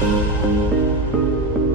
うん。